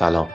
سلام.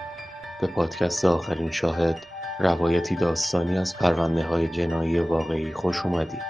به پادکست آخرین شاهد روایتی داستانی از پرونده های جنایی واقعی خوش اومدید.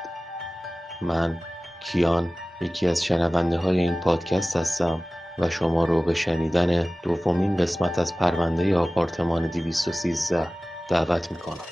من کیان یکی از شنونده های این پادکست هستم و شما رو به شنیدن دومین قسمت از پرونده آپارتمان 213 دعوت می‌کنم.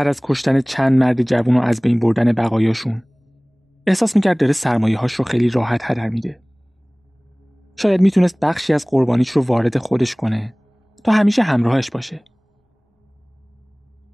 بعد از کشتن چند مرد جوون و از بین بردن بقایاشون احساس می‌کرد داره سرمایه هاش رو خیلی راحت هدر میده. شاید می‌تونست بخشی از قربانیش رو وارد خودش کنه تا همیشه همراهش باشه.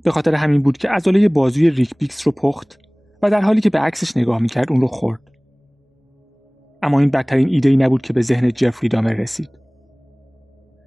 به خاطر همین بود که عضله بازوی ریک بیکس رو پخت و در حالی که به عکسش نگاه می‌کرد اون رو خورد. اما این بدترین ایده ای نبود که به ذهن جفری دامر رسید.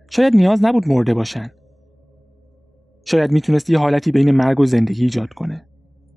شاید نیاز نبود مرده باشن. شاید می‌تونست یه حالتی بین مرگ و زندگی ایجاد کنه.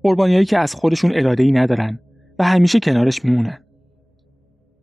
قربانیایی که از خودشون اراده ای ندارن و همیشه کنارش میمونن.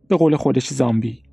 به قول خودش زامبی.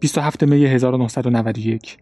27 می 1991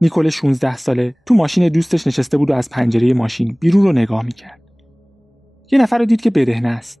نیکول 16 ساله تو ماشین دوستش نشسته بود و از پنجره ماشین بیرون رو نگاه می‌کرد. یه نفر رو دید که برهنه است.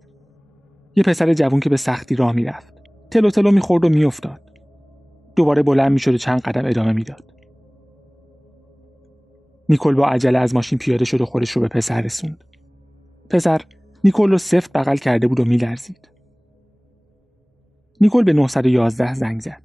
یه پسر جوون که به سختی راه می‌رفت. تلو تلو می‌خورد و میافتاد. دوباره بلند می‌شد و چند قدم ادامه می‌داد. نیکل با عجله از ماشین پیاده شد و خودش رو به پسر رسوند. پسر نیکل رو سفت بغل کرده بود و میلرزید. نیکل به 911 زنگ زد.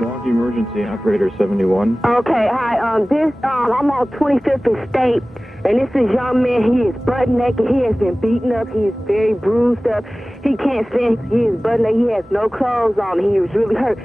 Log emergency, operator 71. Okay, hi. Um, this um, I'm on 25th and State, and this is young man. He is butt naked. He has been beaten up. He is very bruised up. He can't stand. He is butt naked. He has no clothes on. He is really hurt,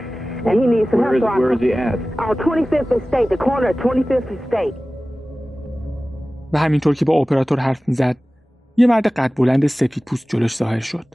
and he needs some Where is, help. where is he at? On 25th and State, the corner of 25th and State. و همینطور که با اپراتور حرف می‌زد یه مرد قد بلند سفید پوست جلوش ظاهر شد.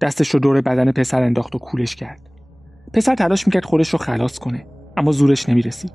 دستش رو دور بدن پسر انداخت و کولش کرد. پسر تلاش می‌کرد خودش رو خلاص کنه اما زورش نمی‌رسید.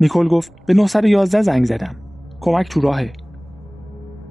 نیکل گفت به 911 زنگ زدم. کمک تو راهه.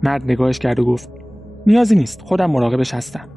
مرد نگاهش کرد و گفت نیازی نیست خودم مراقبش هستم.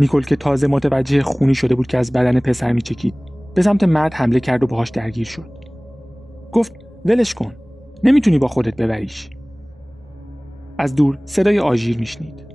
نیکل که تازه متوجه خونی شده بود که از بدن پسر میچکید به سمت مرد حمله کرد و باهاش درگیر شد. گفت ولش کن نمی‌تونی با خودت ببریش. از دور صدای آژیر میشنید.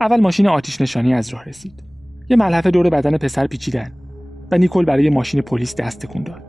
اول ماشین آتیش نشانی از راه رسید. یه ملحفه دور بدن پسر پیچیدن و نیکل برای ماشین پلیس دست تکون داد.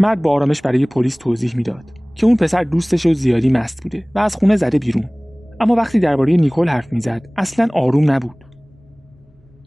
مرد با آرامش برای پلیس توضیح می‌داد که اون پسر دوستش و زیادی مست بوده و از خونه زده بیرون. اما وقتی درباره نیکل حرف می‌زد اصلا آروم نبود.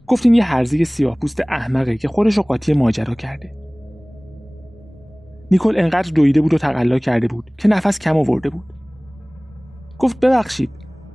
گفتین یه هرزه سیاه پوست احمقه که خودش رو قاطی ماجرا کرده. نیکل انقدر دویده بود و تقلا کرده بود که نفس کم آورده بود. گفت ببخشید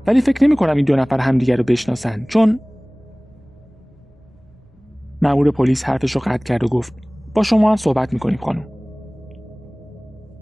ولی فکر نمی کنم این دو نفر همدیگر رو بشناسن چون مأمور پلیس حرفش رو قطع کرد و گفت با شما هم صحبت می‌کنیم خانم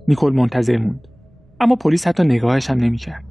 نیکل منتظر موند اما پلیس حتی نگاهش هم نمی‌کرد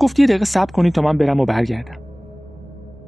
گفت یه دقیقه صبر کنید تا من برم و برگردم.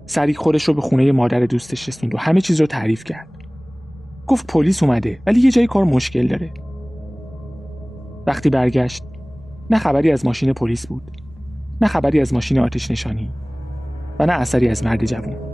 سریع خودش رو به خونه مادر دوستش رسوند و همه چیز رو تعریف کرد. گفت پلیس اومده ولی یه جای کار مشکل داره. وقتی برگشت نه خبری از ماشین پلیس بود نه خبری از ماشین آتش نشانی و نه اثری از مرد جوان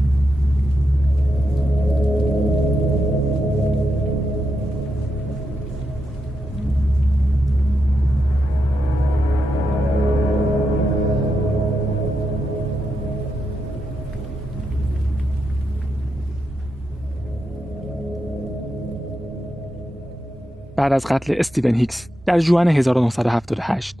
بعد از قتل استیون هیکس در ژوئن 1978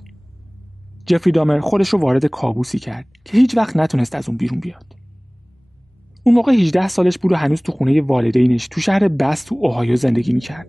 جفری دامر خودش رو وارد کابوسی کرد که هیچ وقت نتونست از اون بیرون بیاد. اون موقع 18 سالش بود و هنوز تو خونه والدینش تو شهر بث تو اوهایو زندگی می‌کرد.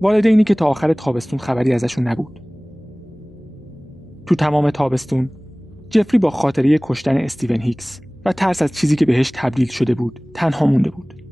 والدینی که تا آخر تابستون خبری ازشون نبود. تو تمام تابستون جفری با خاطره کشتن استیون هیکس و ترس از چیزی که بهش تبدیل شده بود تنها مونده بود.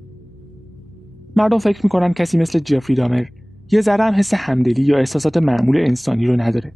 مردم فکر می‌کنن کسی مثل جفری دامر یه ذره هم حس همدلی یا احساسات معمول انسانی رو نداره.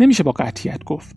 نمیشه با قطعیت گفت.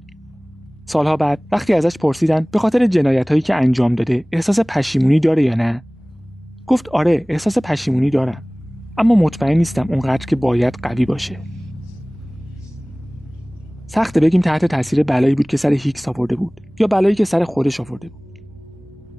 سالها بعد وقتی ازش پرسیدن به خاطر جنایت هایی که انجام داده احساس پشیمونی داره یا نه؟ گفت آره احساس پشیمونی دارم اما مطمئن نیستم اونقدر که باید قوی باشه. سخته بگیم تحت تاثیر بلایی بود که سر هیکس آورده بود یا بلایی که سر خودش آورده بود.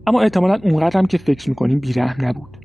اما احتمالا اونقدر هم که فکر می‌کنیم بیرحم نبود.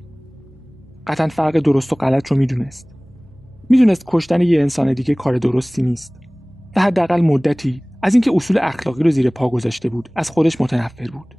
قطعا فرق درست و غلط رو می‌دونست. می‌دونست کشتن یه انسان دیگه کار درستی نیست. و حداقل مدتی از اینکه اصول اخلاقی رو زیر پا گذاشته بود از خودش متنفر بود.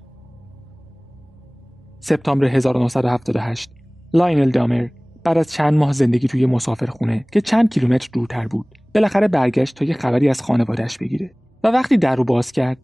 سپتامبر 1978 لاینل دامر بعد از چند ماه زندگی توی مسافرخونه که چند کیلومتر دورتر بود بالاخره برگشت تا یه خبری از خانوادهش بگیره و وقتی در رو باز کرد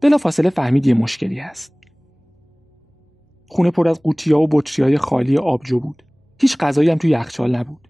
بلافاصله فهمید یه مشکلی هست. خونه پر از قوطیا و های خالی آبجو بود. هیچ غذایی هم توی یخچال نبود.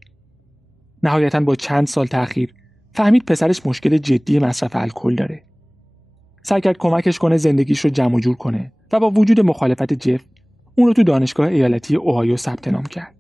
نهایتا با چند سال تأخیر فهمید پسرش مشکل جدی مصرف الکل داره. سعی کرد کمکش کنه زندگیش رو جمع جور کنه و با وجود مخالفت جف اون رو تو دانشگاه ایالتی اوهایو ثبت نام کرد.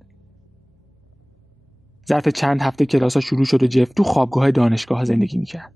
ظرف چند هفته کلاس شروع شد و جف تو خوابگاه دانشگاه زندگی می‌کرد.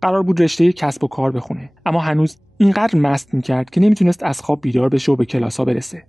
قرار بود رشته کسب و کار بخونه اما هنوز اینقدر مست می‌کرد که نمی‌تونست از خواب بیدار بشه و به کلاس ها برسه.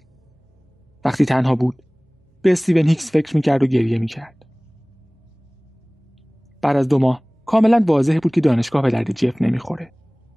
وقتی تنها بود به استیون هیکس فکر می‌کرد و گریه می‌کرد. بعد از دو ماه کاملا واضح بود که دانشگاه به درد جف نمی‌خوره.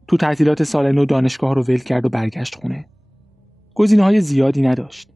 تو تعطیلات سال نو دانشگاه رو ول کرد و برگشت خونه. گزینه های زیادی نداشت.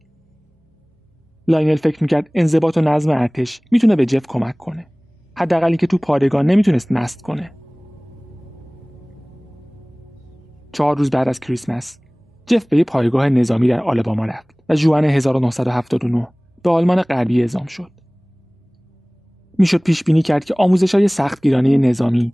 لاینل فکر می‌کرد انضباط و نظم ارتش می‌تونه به جف کمک کنه. حداقل که تو پادگان نمی‌تونست مست کنه. چهار روز بعد از کریسمس جف به یه پایگاه نظامی در آلباما رفت و جوان 1979 به آلمان غربی اعزام شد. می‌شد پیش بینی کرد که آموزش های سختگیرانه نظامی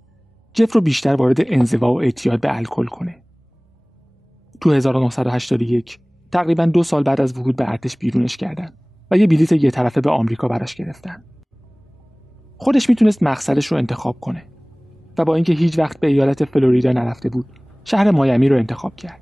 جف رو بیشتر وارد انزوا و اعتیاد به الکل کنه. تو 1981 تقریبا دو سال بعد از ورود به ارتش بیرونش کردن و یه بلیت یه طرفه به آمریکا براش گرفتن. خودش می‌تونست مقصدش رو انتخاب کنه و با اینکه هیچ وقت به ایالت فلوریدا نرفته بود شهر مایمی رو انتخاب کرد.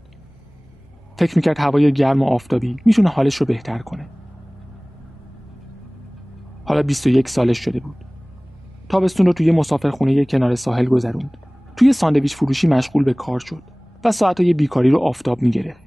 فکر می‌کرد هوای گرم و آفتابی می‌تونه حالش رو بهتر کنه. حالا 21 سالش شده بود. تابستون رو توی مسافرخونه کنار ساحل گذروند. توی ساندویچ فروشی مشغول به کار شد و ساعتهای بیکاری رو آفتاب می‌گرفت.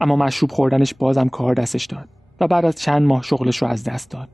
اما مشروب خوردنش بازم کار دستش داد و بعد از چند ماه شغلش رو از دست داد.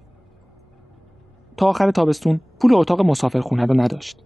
تا آخر تابستون پول اتاق مسافرخونه رو نداشت.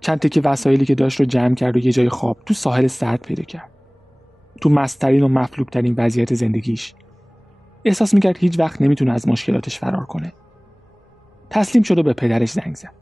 چند تکه وسایلی که داشت رو جمع کرد و یه جای خواب تو ساحل سرد پیدا کرد. تو مسترین و مفلوکترین وضعیت زندگیش احساس می‌کرد هیچ وقت نمی‌تونه از مشکلاتش فرار کنه. تسلیم شد و به پدرش زنگ زد.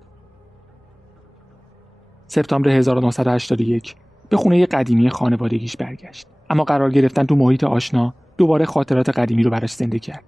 سپتامبر 1981 به خونه قدیمی خانوادگیش برگشت. اما قرار گرفتن تو محیط آشنا دوباره خاطرات قدیمی رو براش زنده کرد.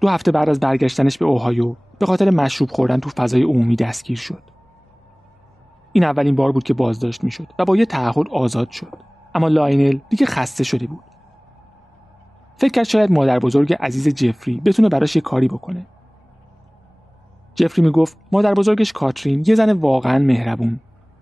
دو هفته بعد از برگشتنش به اوهایو به خاطر مشروب خوردن تو فضای عمومی دستگیر شد. این اولین بار بود که بازداشت می‌شد و با یه تعهد آزاد شد. اما لاینل دیگه خسته شده بود. فکر کرد شاید مادر بزرگ عزیز جفری بتونه براش یه کاری بکنه. جفری می‌گفت مادر بزرگش کاترین یه زن واقعا مهربون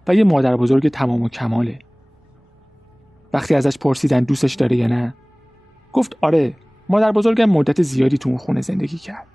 و یه مادر بزرگ تمام و کماله. وقتی ازش پرسیدن دوستش داره یا نه گفت آره مادر بزرگم مدت زیادی تو اون خونه زندگی کرد.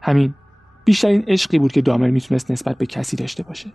همین بیشترین عشقی بود که دامر می‌تونست نسبت به کسی داشته باشه.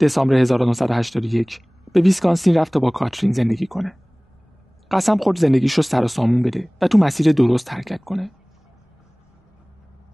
دسامبر 1981 به ویسکانسین رفت تا با کاترین زندگی کنه. قسم خورد زندگیش رو سر و سامون بده و تو مسیر درست حرکت کنه.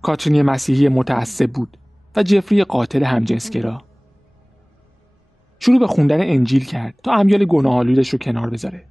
کاترین مسیحی متعصب بود و جفری قاتل همجنسگرا. شروع به خوندن انجیل کرد تا امیال گناهالودش رو کنار بذاره.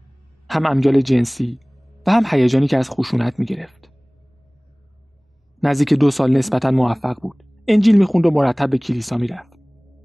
هم امیال جنسی و هم هیجانی که از خشونت می‌گرفت. نزدیک دو سال نسبتا موفق بود. انجیل می‌خوند و مرتب به کلیسا می‌رفت.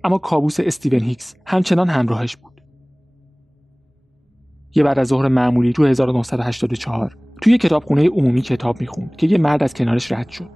اما کابوس استیون هیکس همچنان همراهش بود. یه بعد از ظهر معمولی تو 1984 توی کتابخونه عمومی کتاب می‌خوند که یه مرد از کنارش رد شد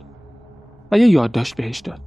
و یه یادداشت بهش داد.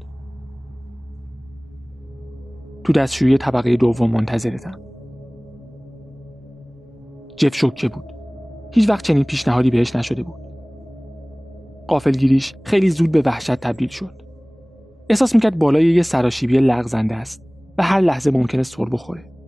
تو دستشویی طبقه دوم منتظرتم. جف شوکه بود. هیچ وقت چنین پیشنهادی بهش نشده بود. قافلگیریش خیلی زود به وحشت تبدیل شد. احساس می‌کرد بالای یه سراشیبی لغزنده است و هر لحظه ممکنه سر بخوره.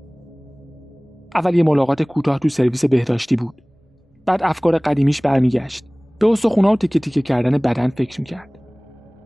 اول یه ملاقات کوتاه تو سرویس بهداشتی بود. بعد افکار قدیمیش برمیگشت. به استخونا و تیکه تیکه کردن بدن فکر می‌کرد.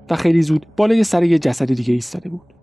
و خیلی زود بالای سر یه جسد دیگه ایستاده بود.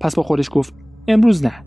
پس با خودش گفت امروز نه.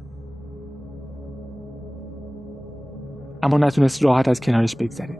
اما نتونست راحت از کنارش بگذره.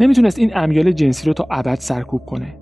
نمی‌تونست این امیال جنسی رو تا ابد سرکوب کنه.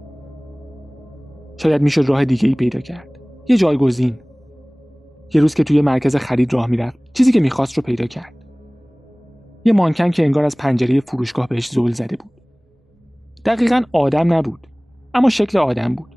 شاید میشه راه دیگه ای پیدا کرد. یه جایگزین. یه روز که توی مرکز خرید راه می‌رفت چیزی که می‌خواست رو پیدا کرد. یه مانکن که انگار از پنجره فروشگاه بهش زل زده بود. دقیقا آدم نبود اما شکل آدم بود.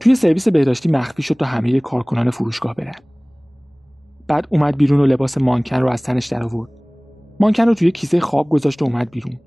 توی سرویس بهداشتی مخفی شد تا همه کارکنان فروشگاه برن. بعد اومد بیرون و لباس مانکن رو از تنش در آورد. مانکن رو توی کیسه خواب گذاشت و اومد بیرون.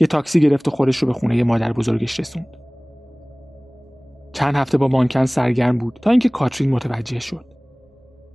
یه تاکسی گرفت و خودش رو به خونه مادر بزرگش رسوند. چند هفته با مانکن سرگرم بود تا اینکه کاترین متوجه شد.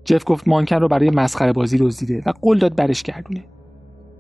جف گفت مانکن رو برای مسخره بازی دزدیده و قول داد برش گردونه.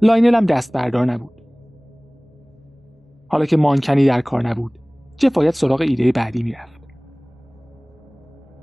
لاینل هم دست بردار نبود. حالا که مانکنی در کار نبود، جف باید سراغ ایده بعدی می‌رفت.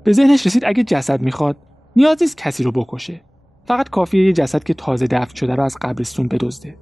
به ذهنش رسید اگه جسد می‌خواد، نیاز نیست کسی رو بکشه. فقط کافیه یه جسد که تازه دفن شده رو از قبرستون بدزده.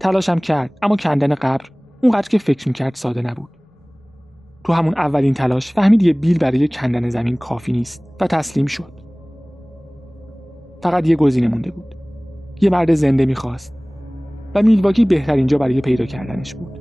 تلاشم کرد، اما کندن قبر اونقدر که فکر می‌کرد ساده نبود. تو همون اولین تلاش فهمید یه بیل برای کندن زمین کافی نیست و تسلیم شد. فقط یه گزینه مونده بود. یه مرد زنده می‌خواست و میلواکی بهترین جا برای پیدا کردنش بود.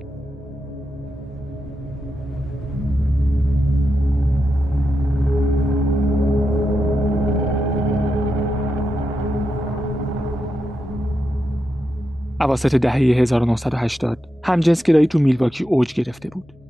اواسط دهه 1980 همجنسگرایی تو میلواکی اوج گرفته بود.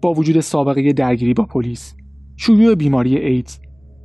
با وجود سابقه درگیری با پلیس، شیوع بیماری ایدز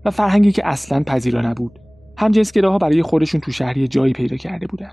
و فرهنگی که اصلا پذیرا نبود، همجنسگراها برای خودشون تو شهری جایی پیدا کرده بودن.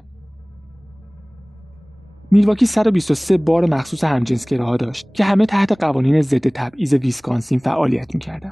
میلواکی 123 بار مخصوص همجنسگراها داشت که همه تحت قوانین ضد تبعیض ویسکانسین فعالیت می‌کردن.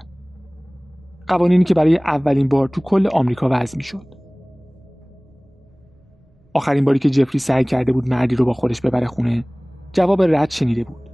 قوانینی که برای اولین بار تو کل آمریکا وضع می‌شد. آخرین باری که جفری سعی کرده بود مردی رو با خودش ببره خونه، جواب رد شنیده بود.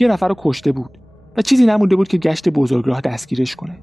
یه نفر رو کشته بود و چیزی نمونده بود که گشت بزرگراه دستگیرش کنه.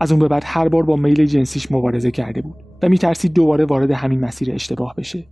از اون به بعد هر بار با میل جنسیش مبارزه کرده بود و میترسید دوباره وارد همین مسیر اشتباه بشه.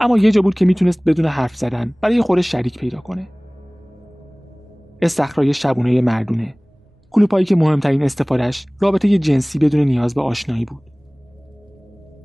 اما یه جا بود که می‌تونست بدون حرف زدن برای خودش شریک پیدا کنه. استخرای شبونه مردونه. کلوپایی که مهمترین استفادهش رابطه جنسی بدون نیاز به آشنایی بود.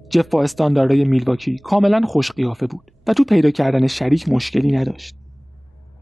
جف با استانداردهای میلواکی کاملا خوش قیافه بود و تو پیدا کردن شریک مشکلی نداشت.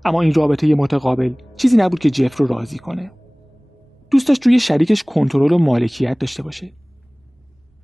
اما این رابطه متقابل چیزی نبود که جف رو راضی کنه. دوست داشت روی شریکش کنترل و مالکیت داشته باشه.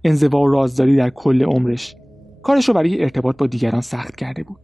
انزوا و رازداری در کل عمرش کارش رو برای ارتباط با دیگران سخت کرده بود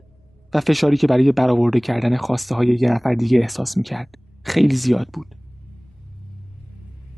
و فشاری که برای برآورده کردن خواسته های یه نفر دیگه احساس می‌کرد خیلی زیاد بود.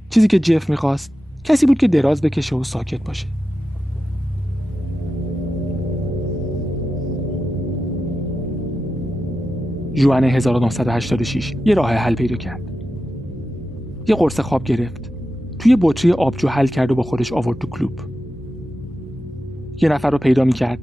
چیزی که جف می‌خواست کسی بود که دراز بکشه و ساکت باشه. جوان 1986 یه راه حل پیدا کرد. یه قرص خواب گرفت. توی بطری آبجو حل کرد و با خودش آورد تو کلوب. یه نفر رو پیدا می‌کرد.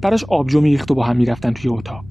براش آبجو میریخت و با هم می‌رفتن توی اتاق.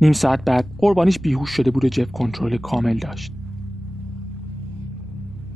نیم ساعت بعد قربانیش بیهوش شده بود و جف کنترل کامل داشت.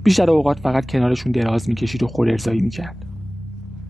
بیشتر اوقات فقط کنارشون دراز می‌کشید و خود ارزایی می‌کرد.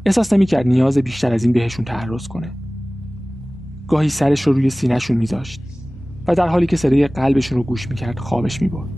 احساس نمی‌کرد نیاز بیشتر از این بهشون تعرض کنه. گاهی سرش رو روی سینهشون میذاشت و در حالی که صدای قلبشون رو گوش می‌کرد خوابش می‌برد.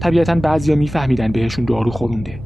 طبیعتا بعضیا میفهمیدن بهشون دارو خورونده.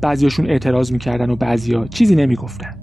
بعضیاشون اعتراض می‌کردن و بعضیا چیزی نمی‌گفتن.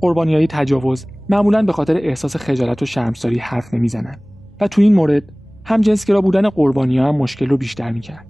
قربانی های تجاوز معمولا به خاطر احساس خجالت و شرمساری حرف نمی‌زنن و تو این مورد هم جنسگرا بودن قربانی ها هم مشکل رو بیشتر می‌کرد.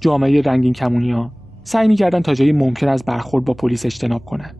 جامعه رنگین کمونی ها سعی می‌کردن تا جایی ممکن از برخورد با پلیس اجتناب کنن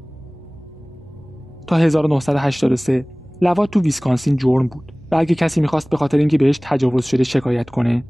تا 1983 لوات تو ویسکانسین جرم بود و اگه کسی می‌خواست به خاطر اینکه بهش تجاوز شده شکایت کنه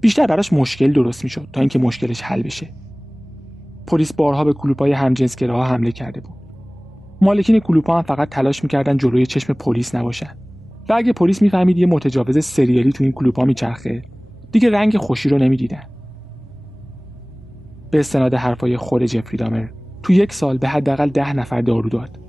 بیشتر براش مشکل درست می‌شد تا اینکه مشکلش حل بشه. پلیس بارها به کلوپای همجنسگراها حمله کرده بود. مالکین کلوپا هم فقط تلاش می‌کردن جلوی چشم پلیس نباشن. و اگه پلیس می‌فهمید یه متجاوز سریالی تو این کلوپا میچرخه دیگه رنگ خوشی رو نمی‌دیدن. به استناد حرفای خود جفری دامر. تو یک سال به حداقل ده نفر دارو داد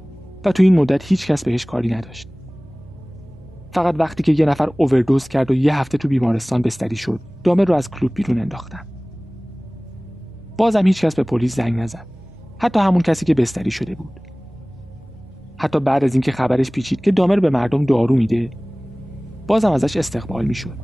و تو این مدت هیچ کس بهش کاری نداشت. فقط وقتی که یه نفر اووردوز کرد و یه هفته تو بیمارستان بستری شد دامر رو از کلوب بیرون انداختن. بازم هیچ کس به پلیس زنگ نزد. حتی همون کسی که بستری شده بود. حتی بعد از اینکه خبرش پیچید که دامر به مردم دارو میده بازم ازش استقبال می‌شد.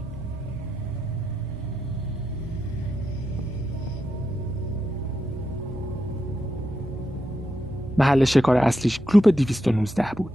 محل شکار اصلیش کلوب 219 بود.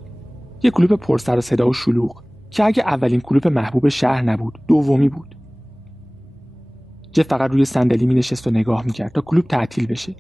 یه کلوب پرسر و صدا و شلوغ که اگه اولین کلوب محبوب شهر نبود دومی بود. جف فقط روی صندلی می نشست و نگاه می کرد تا کلوب تعطیل بشه.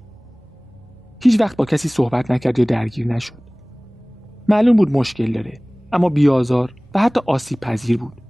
هیچ وقت با کسی صحبت نکرد یا درگیر نشد. معلوم بود مشکل داره اما بیازار و حتی آسیب پذیر بود.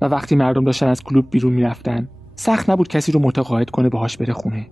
و وقتی مردم داشتن از کلوب بیرون می‌رفتن سخت نبود کسی رو متقاعد کنه باهاش بره خونه.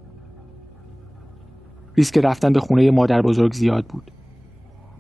ریسک رفتن به خونه مادر بزرگ زیاد بود.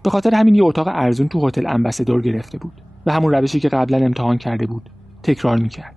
به خاطر همین یه اتاق ارزون تو هتل امبسدور گرفته بود و همون روشی که قبلا امتحان کرده بود تکرار می‌کرد.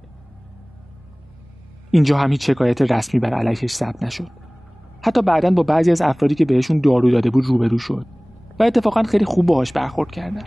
اینجا هم هیچ شکایت رسمی بر علیهش ثبت نشد. حتی بعدا با بعضی از افرادی که بهشون دارو داده بود روبرو شد و اتفاقا خیلی خوب باهاش برخورد کردن.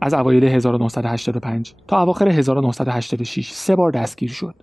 از اوایل 1985 تا اواخر 1986 سه بار دستگیر شد.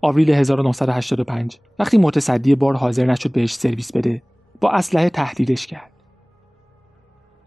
آوریل 1985 وقتی متصدی بار حاضر نشد بهش سرویس بده با اسلحه تهدیدش کرد.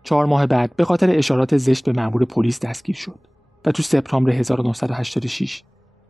چهار ماه بعد به خاطر اشارات زشت به مأمور پلیس دستگیر شد و تو سپتامبر 1986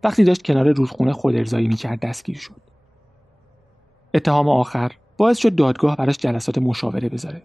وقتی داشت کنار رودخونه خود ارزایی می‌کرد دستگیر شد. اتهام آخر باعث شد دادگاه براش جلسات مشاوره بذاره.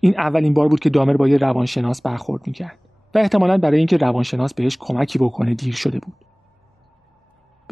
این اولین بار بود که دامر با یه روانشناس برخورد می‌کرد و احتمالا برای اینکه روانشناس بهش کمکی بکنه دیر شده بود.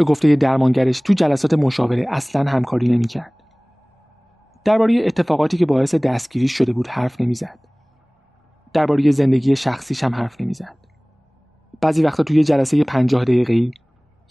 به گفته درمانگرش تو جلسات مشاوره اصلا همکاری نمی‌کرد. درباره اتفاقاتی که باعث دستگیری شده بود حرف نمی‌زد. درباره زندگی شخصیش هم حرف نمی‌زد. بعضی وقتا توی جلسه پنجاه دقیقه‌ای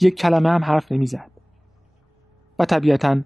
یک کلمه هم حرف نمی‌زد. و طبیعتا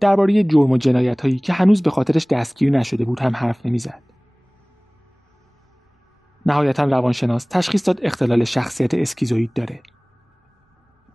درباره جرم و جنایت هایی که هنوز به خاطرش دستگیر نشده بود هم حرف نمی‌زد. نهایتا روانشناس تشخیص داد اختلال شخصیت اسکیزوید داره.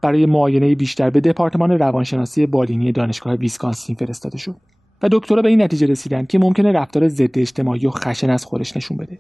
برای معاینه بیشتر به دپارتمان روانشناسی بالینی دانشگاه ویسکانسین فرستاده شد و دکترها به این نتیجه رسیدن که ممکنه رفتار ضد اجتماعی و خشن از خودش نشون بده.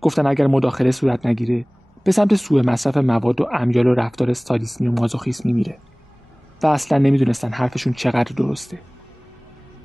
گفتن اگر مداخله صورت نگیره به سمت سوء مصرف مواد و امیال و رفتار استالیسمی و مازوخیسمی میره و اصلا نمی‌دونستن حرفشون چقدر درسته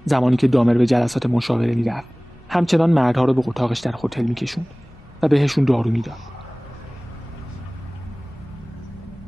زمانی که دامر به جلسات مشاوره می‌رفت همچنان مردها رو به اتاقش در هتل میکشوند و بهشون دارو می‌داد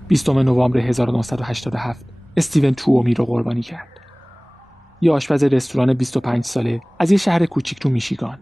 20 نوامبر 1987 استیون توومی رو قربانی کرد. یه آشپز رستوران 25 ساله از یه شهر کوچیک تو میشیگان.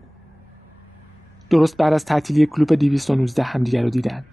درست بعد از تعطیلی کلوب 219 همدیگر رو دیدن.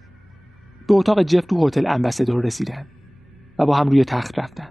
به اتاق جف تو هتل امبسدور رسیدن و با هم روی تخت رفتن.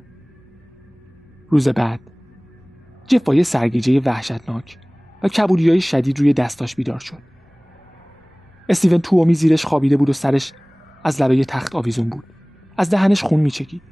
روز بعد جف با یه سرگیجه وحشتناک و کبودی های شدید روی دستاش بیدار شد. استیون تومی زیرش خوابیده بود و سرش از لبه تخت آویزون بود. از دهنش خون میچکید.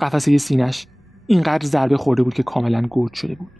قفسه سینش اینقدر ضربه خورده بود که کاملا گرد شده بود.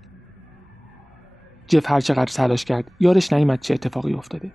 جف هر چقدر تلاش کرد یارش نیامد چه اتفاقی افتاده.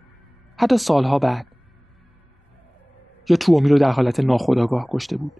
حتی سالها بعد. یا تومی رو در حالت ناخودآگاه کشته بود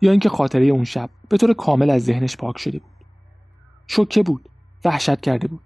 یا اینکه خاطره اون شب به طور کامل از ذهنش پاک شده بود. شوکه بود وحشت کرده بود.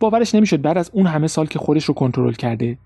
باورش نمی‌شد بعد از اون همه سال که خودش رو کنترل کرده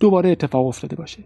دوباره اتفاق افتاده باشه.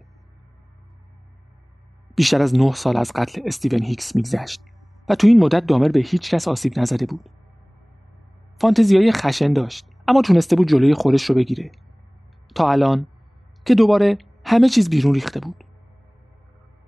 بیشتر از نه سال از قتل استیون هیکس میگذشت و تو این مدت دامر به هیچ کس آسیب نزده بود. فانتزیای خشن داشت اما تونسته بود جلوی خودش رو بگیره. تا الان که دوباره همه چیز بیرون ریخته بود.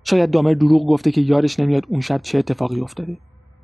شاید دامر دروغ گفته که یادش نمیاد اون شب چه اتفاقی افتاده.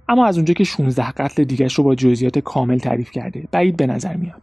اما از اونجا که 16 قتل دیگرش رو با جزئیات کامل تعریف کرده بعید به نظر میاد.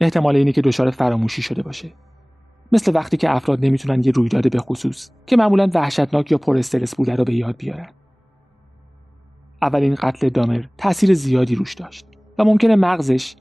احتمال اینه که دچار فراموشی شده باشه. مثل وقتی که افراد نمی‌تونن یه رویداد به خصوص که معمولا وحشتناک یا پر استرس بوده رو به یاد بیارن. اولین قتل دامر تاثیر زیادی روش داشت و ممکنه مغزش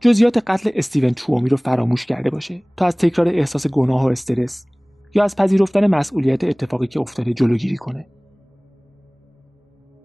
جزئیات قتل استیون تومی رو فراموش کرده باشه تا از تکرار احساس گناه و استرس یا از پذیرفتن مسئولیت اتفاقی که افتاده جلوگیری کنه.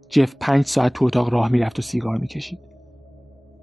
جف پنج ساعت تو اتاق راه می‌رفت و سیگار می‌کشید.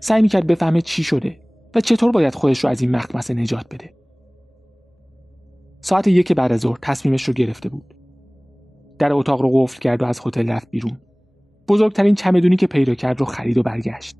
سعی می‌کرد بفهمه چی شده و چطور باید خودش رو از این مخمسه نجات بده. ساعت یک بعد از ظهر تصمیمش رو گرفته بود. در اتاق رو قفل کرد و از هتل رفت بیرون. بزرگترین چمدونی که پیدا کرد رو خرید و برگشت.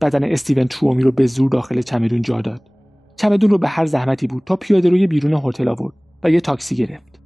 بدن استیون ترومی رو به زور داخل چمدون جا داد. چمدون رو به هر زحمتی بود تا پیاده روی بیرون هتل آورد و یه تاکسی گرفت.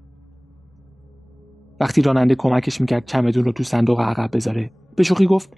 وقتی راننده کمکش می‌کرد چمدون رو تو صندوق عقب بذاره به شوخی گفت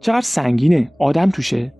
چقدر سنگینه آدم توشه؟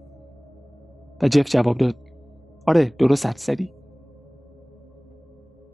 و جف جواب داد آره درست حد زدی.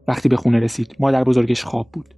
وقتی به خونه رسید مادر بزرگش خواب بود.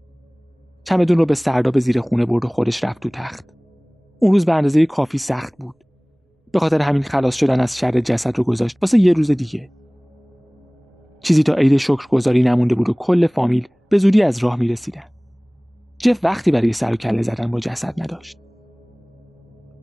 چمدون رو به سرداب زیر خونه برد و خودش رفت تو تخت. اون روز به اندازه کافی سخت بود. به خاطر همین خلاص شدن از شر جسد رو گذاشت. واسه یه روز دیگه. چیزی تا عید شکرگزاری نمونده بود و کل فامیل به زودی از راه می‌رسیدن جف وقتی برای سر و کله زدن با جسد نداشت.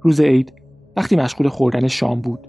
روز عید وقتی مشغول خوردن شام بود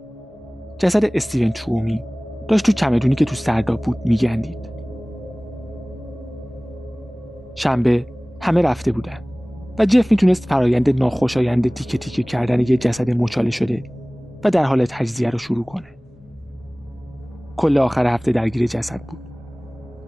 جسد استیون تومی داشت تو چمدونی که تو سرداب بود میگندید. شنبه همه رفته بودن. و جف می‌تونست فرایند ناخوشایند تیکه تیکه کردن یه جسد مچاله شده و در حال تجزیه رو شروع کنه. کل آخر هفته درگیر جسد بود.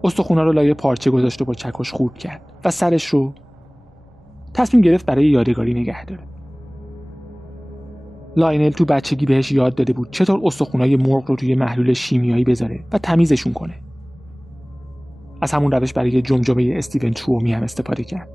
استخونا رو لای پارچه گذاشت و با چکش خورد کرد و سرش رو تصمیم گرفت برای یادگاری نگه داره. لاینل تو بچگی بهش یاد داده بود چطور استخونای مرغ رو توی محلول شیمیایی بذاره و تمیزشون کنه. از همون روش برای جمجمه استیون تومی هم استفاده کرد.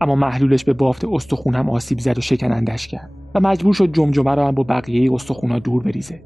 اما محلولش به بافت استخون هم آسیب زد و شکنندش کرد و مجبور شد جمجمه رو هم با بقیه استخونا دور بریزه.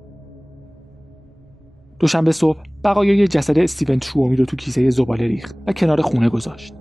دوشنبه صبح بقایای جسد استیون ترومی رو تو کیسه زباله ریخت و کنار خونه گذاشت.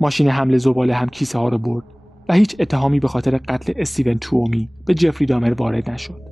ماشین حمل زباله هم کیسه ها رو برد و هیچ اتهامی به خاطر قتل استیون تومی به جفری دامر وارد نشد.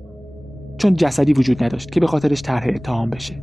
چون جسدی وجود نداشت که به خاطرش طرح اتهام بشه.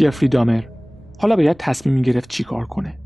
جفری دامر. حالا باید تصمیم می گرفت چی کار کنه.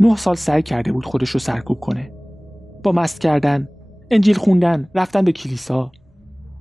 نه سال سعی کرده بود خودش رو سرکوب کنه. با مست کردن انجیل خوندن رفتن به کلیسا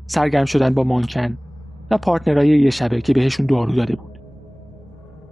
سرگرم شدن با مانکن و پارتنرای یه شبه که بهشون دارو داده بود.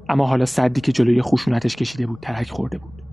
اما حالا صدی که جلوی خشونتش کشیده بود ترک خورده بود.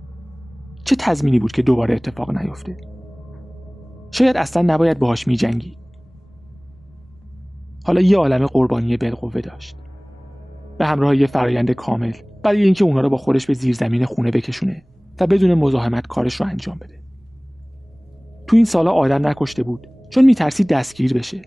چه تضمینی بود که دوباره اتفاق نیفته؟ شاید اصلا نباید باهاش میجنگی حالا یه عالم قربانی بالقوه داشت. به همراه یه فرایند کامل برای اینکه اونا رو با خودش به زیرزمین خونه بکشونه و بدون مزاحمت کارش رو انجام بده. تو این سالا آدم نکشته بود چون میترسید دستگیر بشه.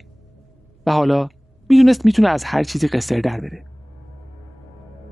و حالا می‌دونست می‌تونه از هر چیزی قصر در بره.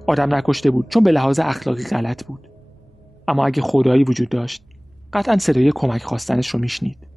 آدم نکشته بود چون به لحاظ اخلاقی غلط بود. اما اگه خدایی وجود داشت قطعا صدای کمک خواستنش رو میشنید.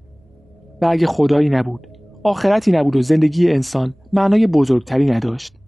و اگه خدایی نبود آخرتی نبود و زندگی انسان معنای بزرگتری نداشت.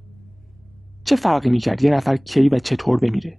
چه فرقی می‌کرد یه نفر کی و چطور بمیره؟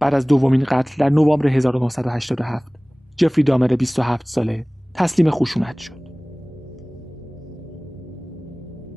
بعد از دومین قتل در نوامبر 1987 جفری دامر 27 ساله تسلیم خشونت شد.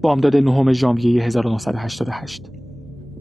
بامداد نهم ژانویه 1988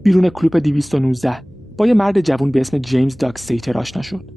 بیرون کلوپ 219 با یه مرد جوون به اسم جیمز داک سیتر آشنا شد.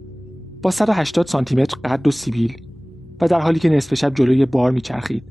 با 180 سانتی متر قد و سیبیل و در حالی که نصف شب جلوی بار میچرخید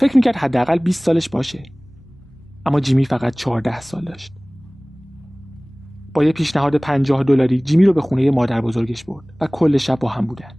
فکر می‌کرد حداقل 20 سالش باشه. اما جیمی فقط 14 سال داشت. با یه پیشنهاد 50 دلاری جیمی رو به خونه مادر بزرگش برد و کل شب با هم بودن.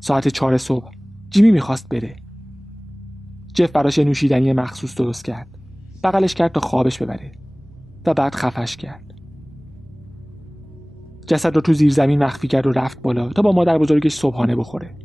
ساعت چهار صبح جیمی می‌خواست بره. جف براش نوشیدنی مخصوص درست کرد. بغلش کرد تا خوابش ببره و بعد خفش کرد. جسد رو تو زیر زمین مخفی کرد و رفت بالا تا با مادر بزرگش صبحانه بخوره.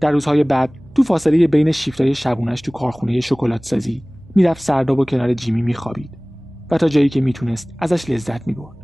در روزهای بعد تو فاصله بین شیفتای شبونش تو کارخونه شکلات سازی می‌رفت سرداب و کنار جیمی میخوابید و تا جایی که می‌تونست ازش لذت می‌برد.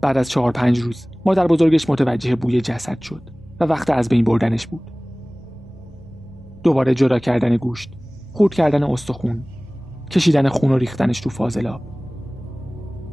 بعد از چهار پنج روز مادر بزرگش متوجه بوی جسد شد و وقت از بین بردنش بود. دوباره جدا کردن گوشت خورد کردن استخون کشیدن خون و ریختنش تو فاضلاب.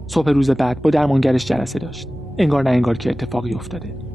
صبح روز بعد با درمانگرش جلسه داشت. انگار نه انگار که اتفاقی افتاده.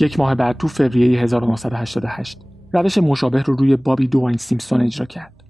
یک ماه بعد تو فوریه 1988 روش مشابه رو روی بابی دوین سیمپسون اجرا کرد.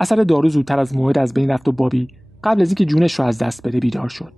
اثر دارو زودتر از موعد از بین رفت و بابی قبل از اینکه جونش رو از دست بده بیدار شد.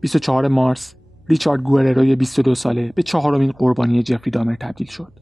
24 مارس ریچارد گوئرروی 22 ساله به چهارمین قربانی جفری دامر تبدیل شد.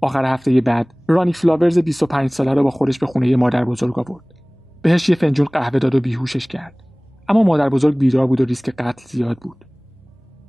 آخر هفته بعد رانی فلاورز 25 ساله رو با خودش به خونه مادر بزرگ آورد. بهش یه فنجون قهوه داد و بیهوشش کرد. اما مادر بزرگ بیدار بود و ریسک قتل زیاد بود.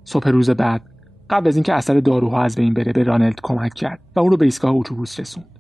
صبح روز بعد قبل از اینکه اثر داروها از بین بره به رانلد کمک کرد و او رو به ایستگاه اتوبوس رسوند.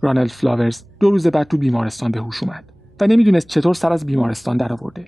رانلد فلاورز دو روز بعد تو بیمارستان به هوش اومد و نمی‌دونست چطور سر از بیمارستان درآورده.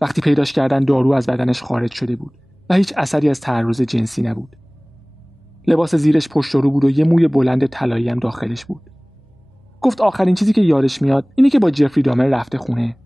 وقتی پیداش کردن دارو از بدنش خارج شده بود و هیچ اثری از تعرض جنسی نبود. لباس زیرش پشت رو بود و یه موی بلند طلایی هم داخلش بود. گفت آخرین چیزی که یادش میاد اینه که با جفری دامر رفته خونه.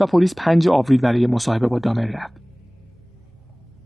و پلیس پنج آوریل برای مصاحبه با دامر رفت.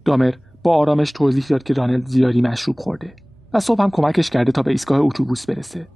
دامر با آرامش توضیح داد که رانلد زیادی مشروب خورده و صبح هم کمکش کرده تا به ایستگاه اتوبوس برسه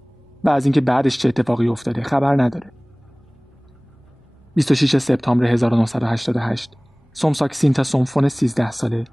و از اینکه بعدش چه اتفاقی افتاده خبر نداره. 26 سپتامبر 1988 سومساک سینتا سومفون 13 ساله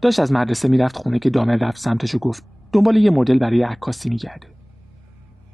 داشت از مدرسه می‌رفت خونه که دامر رفت سمتش و گفت دنبال یه مدل برای عکاسی میگرده.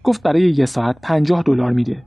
گفت برای یه ساعت 50 دلار میده.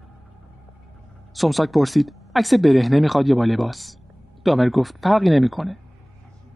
سومساک پرسید عکس برهنه می‌خواد یا با لباس؟ دامر گفت فرقی نمی‌کنه.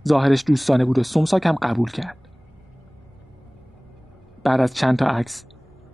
ظاهرش دوستانه بود و سومساک هم قبول کرد. بعد از چند تا عکس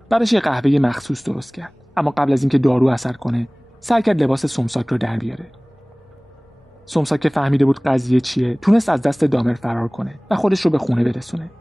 براش یه قهوه مخصوص درست کرد. اما قبل از اینکه دارو اثر کنه سعی کرد لباس سومساک رو در بیاره. سومساک که فهمیده بود قضیه چیه تونست از دست دامر فرار کنه و خودش رو به خونه برسونه.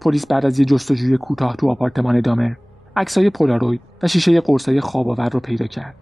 پلیس بعد از یه جستجوی کوتاه تو آپارتمان دامر عکسای پولاروید و شیشه قرصای خواب آور رو پیدا کرد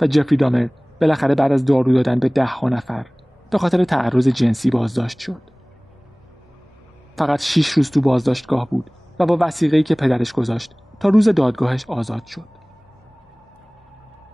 و جفری دامر بالاخره بعد از دارو دادن به ده ها نفر به خاطر تعرض جنسی بازداشت شد. فقط 6 روز تو بازداشتگاه بود و با وسیقه‌ای که پدرش گذاشت تا روز دادگاهش آزاد شد.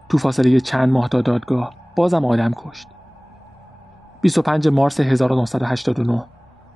تو فاصله چند ماه تا دادگاه بازم آدم کشت. 25 مارس 1989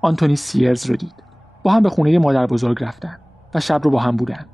آنتونی سیرز رو دید. با هم به خونه مادر بزرگ رفتن و شب رو با هم بودن.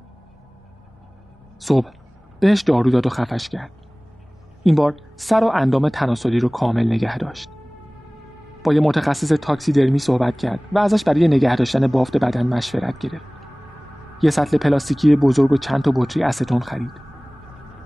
صبح بهش دارو داد و خفش کرد. این بار سر و اندام تناسلی رو کامل نگه داشت. با یه متخصص تاکسی درمی صحبت کرد و ازش برای نگه داشتن بافت بدن مشورت گرفت. یه سطل پلاستیکی بزرگ و چند تا بطری استون خرید.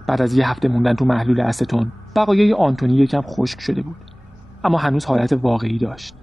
بعد از یه هفته موندن تو محلول استون، بقایای آنتونی یکم خشک شده بود. اما هنوز حالت واقعی داشت.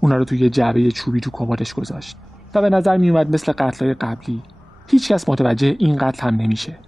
اونا رو توی جعبه چوبی تو کمدش گذاشت و به نظر میومد مثل قتلای قبلی هیچکس متوجه این قتل هم نمیشه.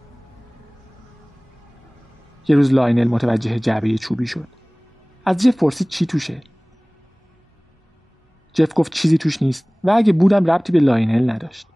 یه روز لاینل متوجه جعبه چوبی شد. از جف پرسید چی توشه؟ جف گفت چیزی توش نیست و اگه بودم ربطی به لاینل نداشت.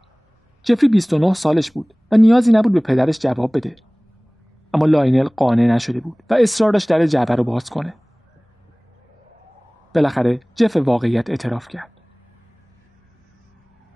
جفری 29 سالش بود و نیازی نبود به پدرش جواب بده. اما لاینل قانع نشده بود و اصرار داشت در جعبه رو باز کنه. بالاخره جف واقعیت اعتراف کرد.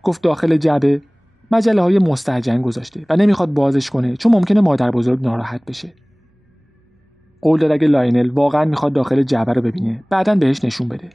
گفت داخل جعبه مجله های گذاشته و نمی‌خواد بازش کنه چون ممکنه مادر بزرگ ناراحت بشه. قول داد اگه لاینل واقعا می‌خواد داخل جعبه رو ببینه بعدا بهش نشون بده.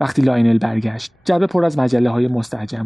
وقتی لاینل برگشت جعبه پر از مجله های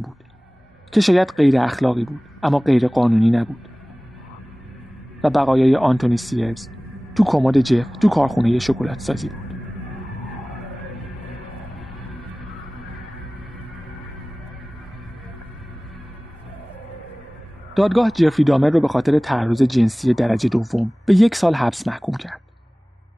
بود که شاید غیر اخلاقی بود اما غیر قانونی نبود. و بقایای آنتونی سیرز تو کمد جف تو کارخونه شکلات سازی بود. دادگاه جفری دامر رو به خاطر تعرض جنسی درجه دوم به یک سال حبس محکوم کرد.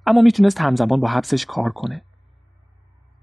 اما می‌تونست همزمان با حبسش کار کنه.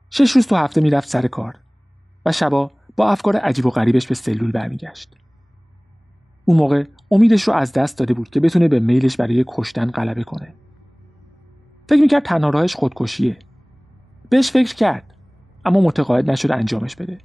شش روز تو هفته می‌رفت سر کار و شبا با افکار عجیب و غریبش به سلول برمیگشت. اون موقع امیدش رو از دست داده بود که بتونه به میلش برای کشتن غلبه کنه. فکر می‌کرد تنها راهش خودکشیه. بهش فکر کرد اما متقاعد نشد انجامش بده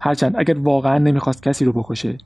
هرچند اگر واقعا نمی‌خواست کسی رو بکشه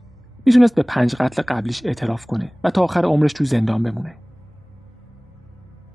می‌تونست به پنج قتل قبلیش اعتراف کنه و تا آخر عمرش تو زندان بمونه.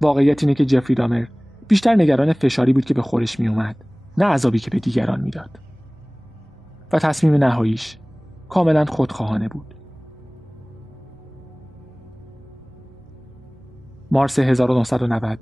واقعیت اینه که جفری دامر بیشتر نگران فشاری بود که به خورش میومد نه عذابی که به دیگران می‌داد. و تصمیم نهاییش کاملا خودخواهانه بود. مارس 1990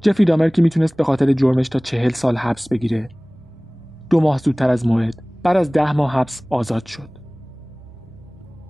جفری دامر که می‌تونست به خاطر جرمش تا چهل سال حبس بگیره دو ماه زودتر از موعد بعد از ده ماه حبس آزاد شد.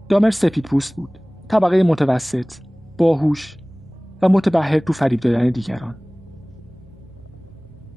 دامر سپید پوست بود. طبقه متوسط باهوش و متبهر تو فریب دادن دیگران.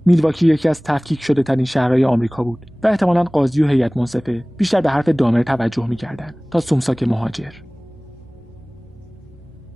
میلواکی یکی از تفکیک شده ترین شهرهای آمریکا بود و احتمالا قاضی و هیئت منصفه بیشتر به حرف دامر توجه می‌کردند تا سومساک مهاجر.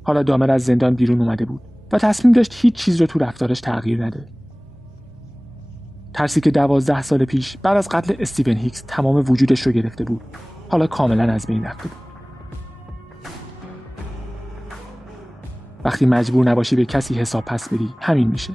حالا دامر از زندان بیرون اومده بود و تصمیم داشت هیچ چیز رو تو رفتارش تغییر نده. ترسی که دوازده سال پیش بعد از قتل استیون هیکس تمام وجودش رو گرفته بود. حالا کاملا از بین رفته بود. وقتی مجبور نباشی به کسی حساب پس بدی همین میشه.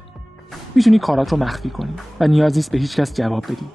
می‌تونی کارات رو مخفی کنی و نیاز نیست به هیچ کس جواب بدی.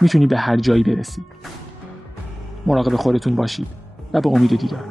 می‌تونی به هر جایی برسی. مراقب خودتون باشید و به امید دیدار.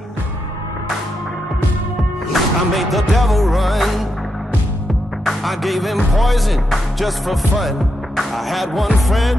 Gave him poison just for fun. I had one friend,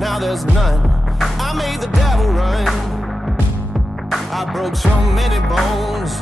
now there's none. I made the devil run. I broke so many bones,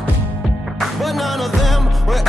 but none of them were